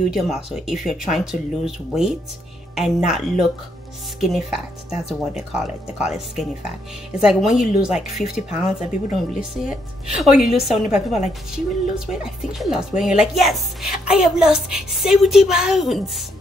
build your muscle if you're trying to lose weight and not look skinny fat. That's what they call it. They call it skinny fat. It's like when you lose like 50 pounds and people don't really see it or you lose 70 pounds people are like did you really lose weight? I think you lost weight. And you're like yes i have lost 70 pounds.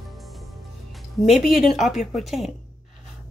Maybe you didn't up your protein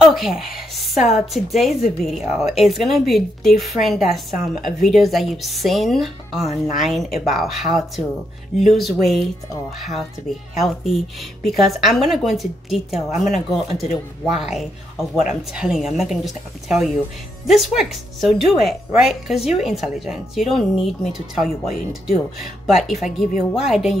okay so today's video is gonna be different than some videos that you've seen online about how to lose weight or how to be healthy because i'm gonna go into detail. I'm gonna go into the why of what i'm telling you. I'm not gonna just tell you this works so do it right? Because you're intelligent. You don't need me to tell you what you need to do. But if i give you a why then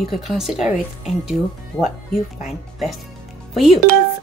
you could consider it and do what you find best for you.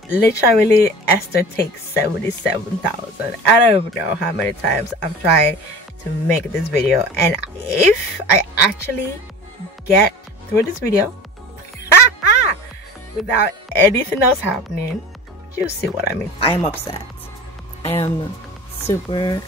Literally, Esther takes 77,000. I don't know how many times I've tried to make this video. And if I actually get through this video without anything else happening, you'll see what I mean. I am upset. I am super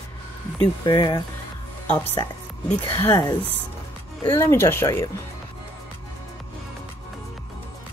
duper upset because let me just show you.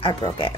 I broke it.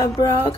I broke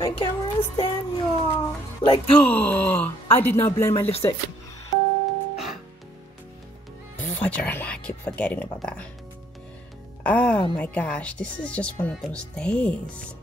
my camera stand, y'all. Like, oh, I did not blend my lipstick. Fudgerama, I keep forgetting about that. Oh my gosh, this is just one of those days.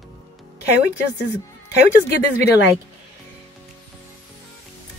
Can we just, just can we just give this video like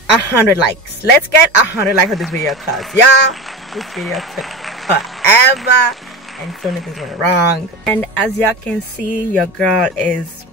a hundred likes? Let's get a hundred likes on this video, cause y'all, this video took forever and so nothing's went wrong. And as y'all can see your girl is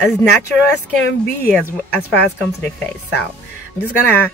as natural as can be as as far as comes to the face. So i'm just gonna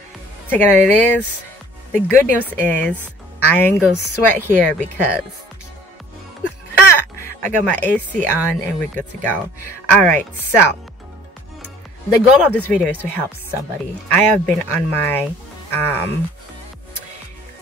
take it as it is. The good news is i ain't gonna sweat here because i got my ac on and we're good to go. All right so the goal of this video is to help somebody. I have been on my um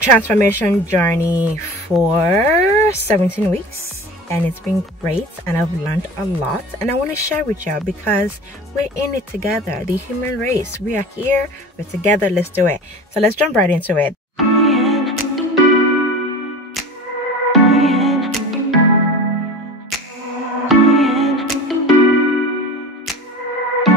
transformation journey for 17 weeks and it's been great and I've learned a lot and I want to share with y'all because we're in it together the human race. We are here we're together let's do it. So let's jump right into it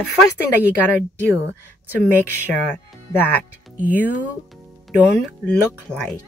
the first thing that you gotta do to make sure that you don't look like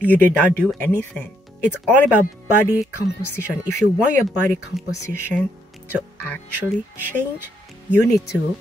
you did not do anything. It's all about body composition. If you want your body composition to actually change you need to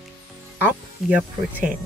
up your protein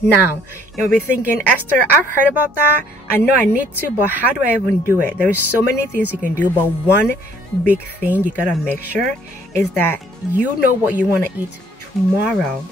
now, you'll be thinking, Esther, I've heard about that. I know I need to, but how do I even do it? There's so many things you can do, but one big thing you gotta make sure is that you know what you wanna eat tomorrow.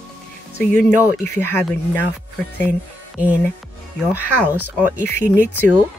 So you know if you have enough protein in your house or if you need to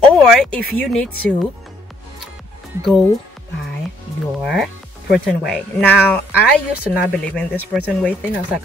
or if you need to go buy your protein whey now i used to not believe in this protein whey thing. I was like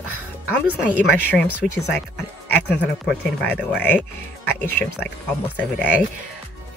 i'm just gonna eat my shrimps which is like an excellent sort of protein by the way. I eat shrimps like almost every day.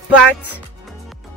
But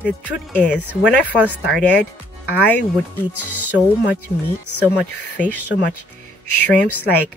the truth is when i first started i would eat so much meat so much fish so much shrimps. Like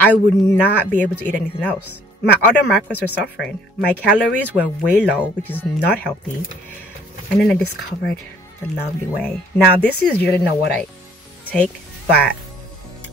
i would not be able to eat anything else. My other macros were suffering. My calories were way low which is not healthy. And then i discovered the lovely whey. Now this is usually not what I take, but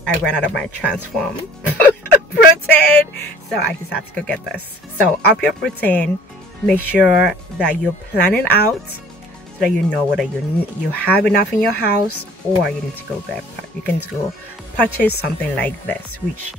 I ran out of my transform protein. So I just had to go get this. So up your protein, make sure that you're planning out so that you know whether you you have enough in your house or you need to go get you can go purchase something like this which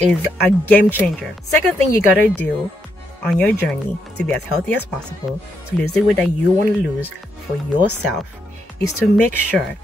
is a game changer second thing you gotta do on your journey to be as healthy as possible to lose the weight that you want to lose for yourself is to make sure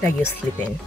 that you're sleeping.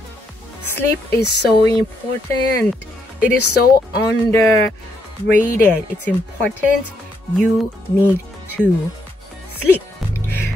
Sleep is so important. It is so underrated. It's important. You need to sleep.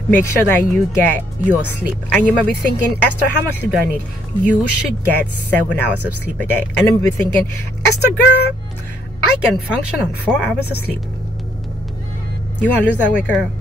Make sure that you get your sleep. And you might be thinking, Esther, how much sleep do I need? You should get seven hours of sleep a day. And then be thinking, Esther, girl, I can function on four hours of sleep. You want to lose that weight, girl?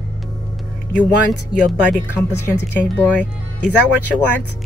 You want your body composition to change, boy? Is that what you want?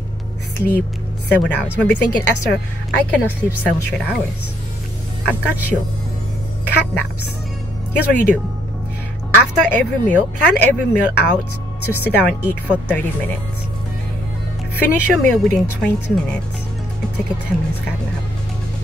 sleep seven hours. You might be thinking, Esther, I cannot sleep seven straight hours. I got you. Cat naps. Here's what you do. After every meal, plan every meal out to sit down and eat for 30 minutes. Finish your meal within 20 minutes and take a 10 minutes cat nap.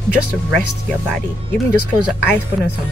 Just rest your body. Even just close your eyes, put on some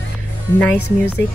nice music.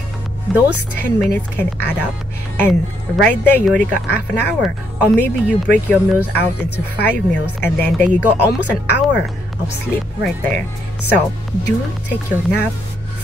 Those 10 minutes can add up. And right there you already got half an hour. Or maybe you break your meals out into five meals and then there you go almost an hour of sleep right there. So do take your nap.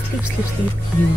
Sleep sleep sleep. You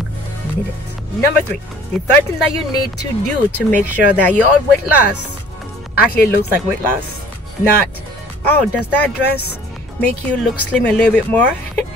need it. Number three the third thing that you need to do to make sure that your weight loss actually looks like weight loss not oh does that dress make you look slim a little bit more.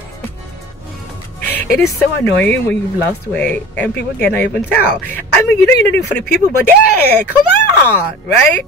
It is so annoying when you've lost weight and people cannot even tell. I mean you know you're not doing for the people but yeah come on right?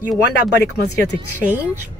You want that body composition to change?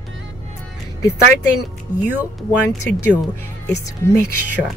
The third thing you want to do is to make sure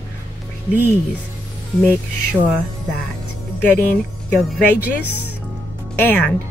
please make sure that getting your veggies and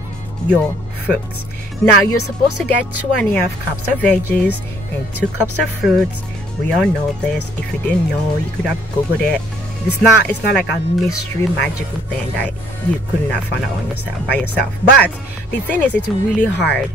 your fruits now you're supposed to get two and a half cups of veggies and two cups of fruits. We all know this. If you didn't know you could have googled it. It's not it's not like a mystery magical thing that you could not find out on yourself by yourself. But the thing is it's really hard.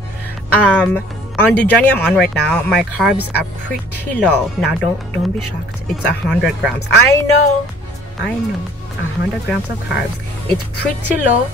Um on the journey i'm on right now my carbs are pretty low. Now don't don't be shocked. It's a hundred grams. I know i know. A hundred grams of carbs. It's pretty low.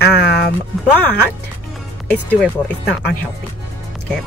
Um but it's doable it's not unhealthy okay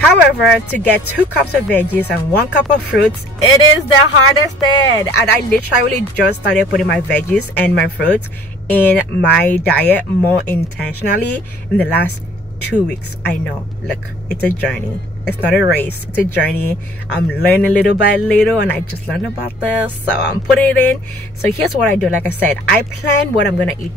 However, to get two cups of veggies and one cup of fruits, it is the hardest thing. And I literally just started putting my veggies and my fruits in my diet more intentionally in the last two weeks. I know, look, it's a journey. It's not a race, it's a journey. I'm learning little by little and I just learned about this. So I'm putting it in. So here's what I do. Like I said, I plan what I'm gonna eat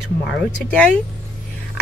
tomorrow today.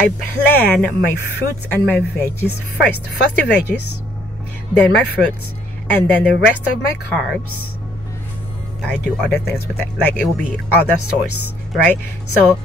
I plan my fruits and my veggies first. First the veggies, then my fruits and then the rest of my carbs I do other things with that. like it will be other source right so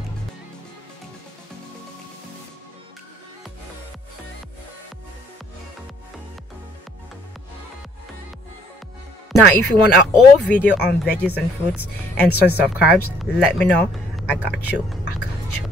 now if you want a whole video on veggies and fruits and sources of carbs let me know i got you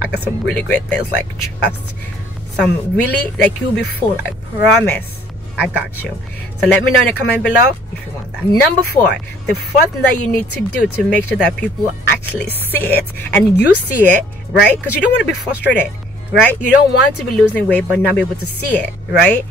i got some really great things like trust some really like you'll be full i promise I got you. So let me know in the comment below if you want that. Number four, the fourth thing that you need to do to make sure that people actually see it and you see it, right? Because you don't want to be frustrated, right? You don't want to be losing weight but not be able to see it, right?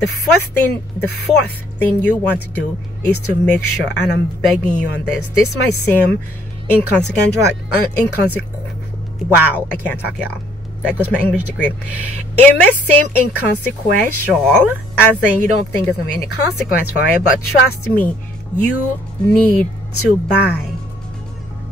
The fourth thing, the fourth thing you want to do is to make sure, and I'm begging you on this. This might seem inconsequential, uh, inconsequential. Wow, I can't talk, y'all that goes my English degree. It may seem inconsequential, as in you don't think there's gonna be any consequence for it, but trust me, you need to buy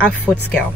a food scale.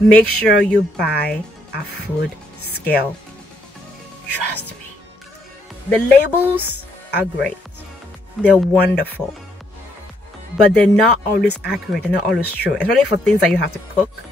Make sure you buy a food scale. Trust me. The labels are great. They're wonderful. But they're not always accurate. They're not always true. Especially for things that you have to cook.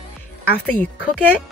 After you cook it,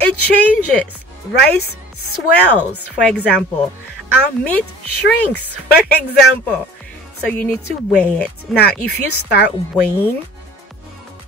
it changes. Rice swells, for example. Uh, meat shrinks, for example. So you need to weigh it. Now, if you start weighing,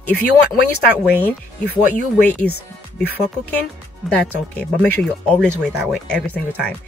if you want, when you start weighing, if what you weigh is before cooking, that's okay. But make sure you always weigh that way every single time.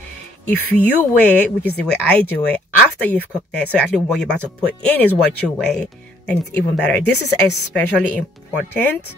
If you weigh, which is the way I do it, after you've cooked it, so actually what you're about to put in is what you weigh, then it's even better. This is especially important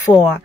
for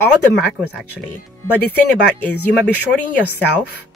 all the macros actually. But the thing about is you might be shorting yourself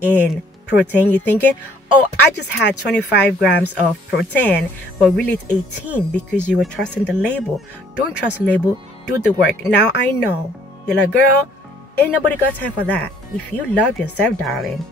in protein. You're thinking oh i just had 25 grams of protein but really it's 18 because you were trusting the label. Don't trust label. Do the work. Now i know. You're like girl ain't nobody got time for that. If you love yourself darling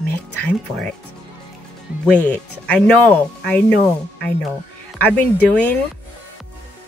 make time for it. Wait. I know. I know. I know. I've been doing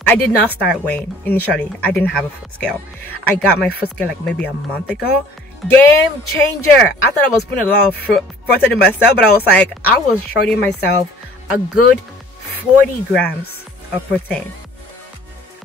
I did not start weighing initially. I didn't have a food scale. I got my food scale like maybe a month ago. Game changer. I thought I was putting a lot of protein in myself, but I was like, I was shorting myself a good 40 grams of protein.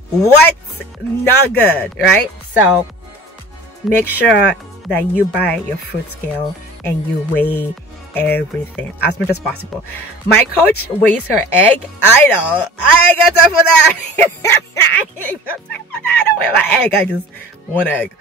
What? Not good, right? So make sure that you buy your fruit scale and you weigh everything as much as possible. My coach weighs her egg. I know. I ain't got time for that. I ain't got time for that. I don't weigh my egg. I just one egg.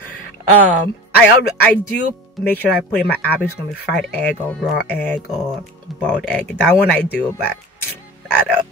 Um, I I do make sure I put in my app. It's gonna be fried egg or raw egg or boiled egg. That one I do, but I don't.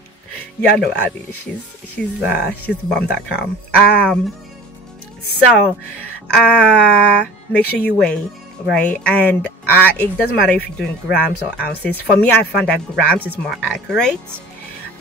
Y'all know Abby. She's she's uh she's the bomb.com. Um, so uh make sure you weigh right? And uh, it doesn't matter if you're doing grams or ounces. For me i found that grams is more accurate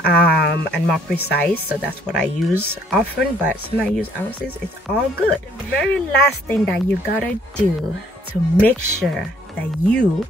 um, and more precise so that's what i use often but some i use ounces it's all good. The very last thing that you gotta do to make sure that you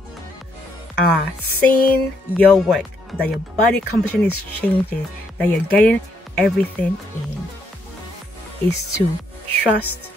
are seeing your work that your body composition is changing that you're getting everything in is to trust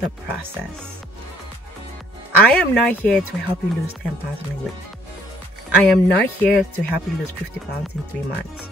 the process I am not here to help you lose 10 pounds in a week. I am not here to help you lose 50 pounds in three months.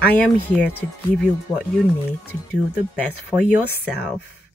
I am here to give you what you need to do the best for yourself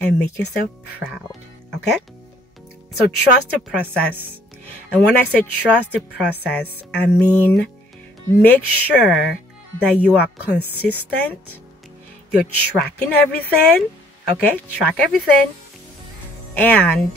and make yourself proud. Okay? So trust the process. And when I say trust the process, I mean make sure that you are consistent. You're tracking everything. Okay? Track everything. And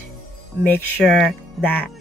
make sure that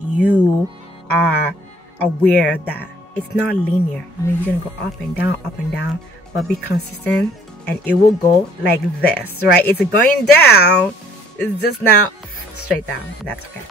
you are aware that it's not linear. I mean, you're gonna go up and down, up and down, but be consistent and it will go like this, right? It's going down, it's just now straight down. That's okay.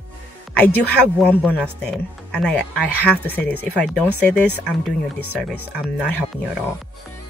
I do have one bonus thing, and I, I have to say this. If I don't say this, I'm doing you a disservice. I'm not helping you at all.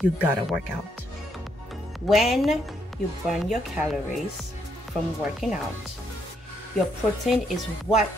You gotta work out. When you burn your calories from working out, your protein is what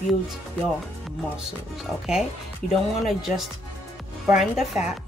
builds your muscles okay? You don't want to just burn the fat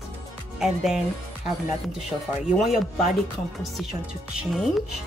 and then have nothing to show for it. You want your body composition to change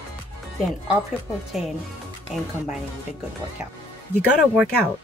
then up your protein and combine it with a good workout. You gotta work out.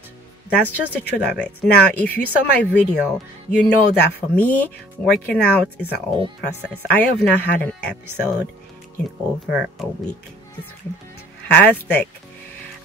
That's just the truth of it. Now if you saw my video you know that for me working out is an old process. I have not had an episode in over a week. It's fantastic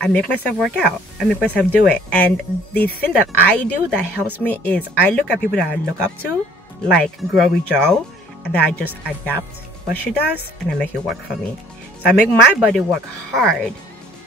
I make myself work out. I make myself do it. And the thing that I do that helps me is I look at people that I look up to, like Glory Joe, and then I just adapt what she does and I make it work for me. So I make my body work hard.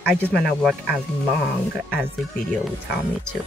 I just might not work as long as the video would tell me to.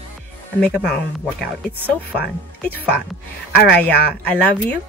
I make up my own workout. It's so fun. It's fun. All right, y'all. I love you.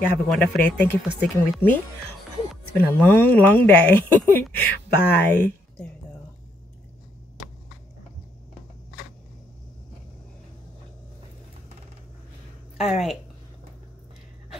Y'all have a wonderful day. Thank you for sticking with me. It's been a long, long day. Bye. All right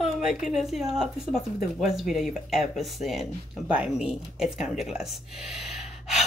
oh my goodness y'all. This is about to be the worst video you've ever seen by me. It's kind of ridiculous.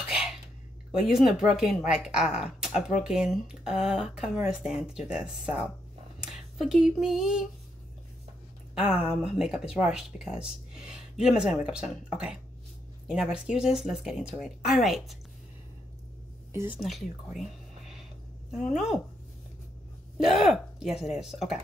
Okay. We're using a broken mic uh a broken uh camera stand to do this so forgive me. Um makeup is rushed because Julia's gonna wake up soon okay. Enough excuses let's get into it. All right is this actually recording? I don't know no. Yes, it is. Okay.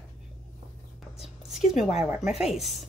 Excuse me while I wipe my face.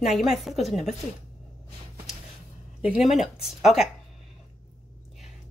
Now you might go to number three. Looking at my notes. Okay.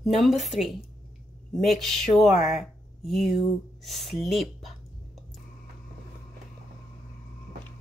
Number three, make sure you sleep.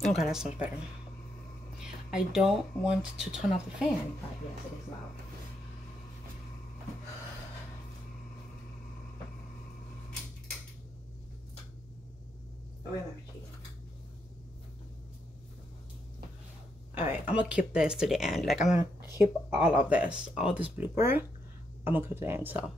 Okay, that's much better. I don't want to turn off the fan, but yes, it is loud. Oh, all right i'm gonna keep this to the end. Like i'm gonna keep all of this all this blooper. I'm gonna keep to the end so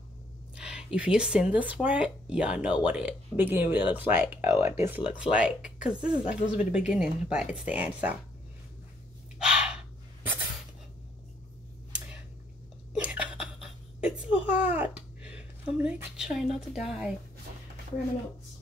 if you've seen this part y'all know what it beginning really looks like or what this looks like. Because this is like supposed to be the beginning but it's the end so. It's so hot. I'm like trying not to die. Where are my notes.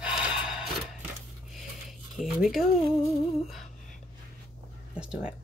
Here we go. Let's do it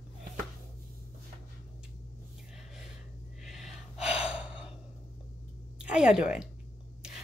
how y'all doing?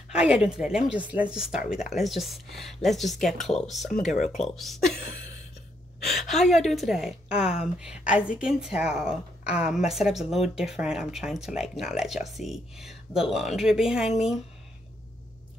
How y'all doing today? Let me just let's just start with that. Let's just let's just get close. I'm gonna get real close. How y'all doing today? Um as you can tell um my setup's a little different. I'm trying to like not let y'all see the laundry behind me.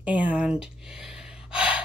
And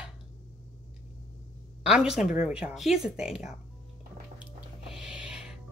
i'm just gonna be real with y'all. Here's the thing y'all.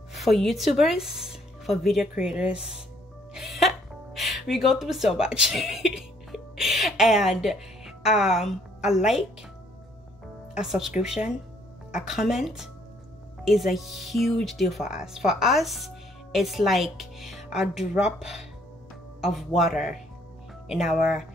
For youtubers for video creators we go through so much and um a like a subscription a comment is a huge deal for us. For us, it's like a drop of water in our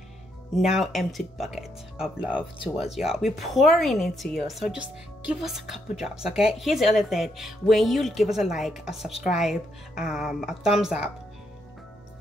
now empty bucket of love towards y'all. We're pouring into you. So just give us a couple drops, okay? Here's the other thing. When you give us a like, a subscribe, um, a thumbs up,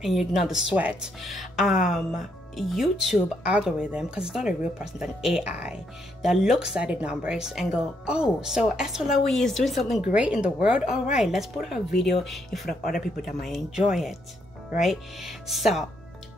and you ignore the sweat, um, YouTube algorithm, because it's not a real person, it's an AI that looks at the numbers and go, oh, so Esther Olawuyi is doing something great in the world. All right, let's put our video in front of other people that might enjoy it, right? So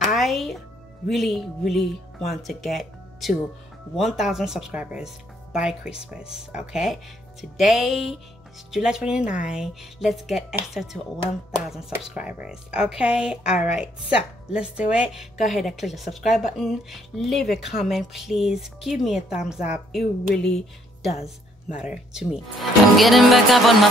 I really, really want to get to 1,000 subscribers by Christmas. Okay, today it's July 29. Let's get Esther to 1,000 subscribers. Okay, all right, so let's do it. Go ahead and click the subscribe button, leave a comment, please give me a thumbs up. It really does matter to me. I'm getting back up on my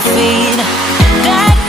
feet. That